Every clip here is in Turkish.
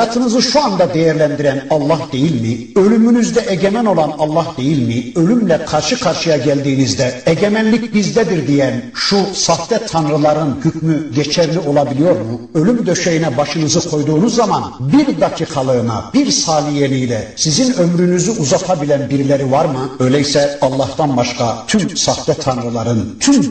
Hayatınızı şu anda değerlendiren Allah değil mi? Ölümünüzde egemen olan Allah değil mi? Ölümle karşı karşıya geldiğinizde egemenlik bizdedir diyen şu sahte tanrıların hükmü geçerli olabiliyor mu? Ölüm döşeğine başınızı koyduğunuz zaman bir dakikalığına, bir saniyeliğine sizin ömrünüzü uzatabilen birileri var mı? Öyleyse Allah'tan başka tüm sahte tanrıların, tüm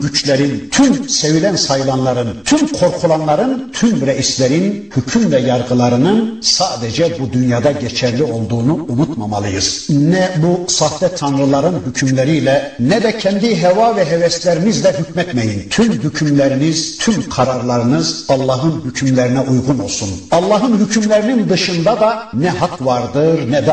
güçlerin, tüm sevilen sayılanların, tüm korkulanların, tüm reislerin hüküm ve yargılarının sadece bu dünyada geçerli olduğunu unutmamalıyız. Ne bu sahte tanrıların hükümleriyle ne de kendi heva ve heveslerinizle hükmetmeyin. Tüm hükümleriniz, tüm kararlarınız Allah'ın hükümlerine uygun olsun. Allah'ın hükümlerinin dışında da ne hak vardır ne de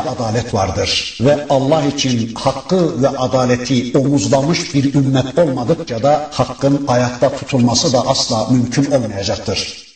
adalet vardır. Ve Allah için hakkı ve adaleti omuzlamış bir ümmet olmadıkça da hakkın ayakta tutulması da asla mümkün olmayacaktır.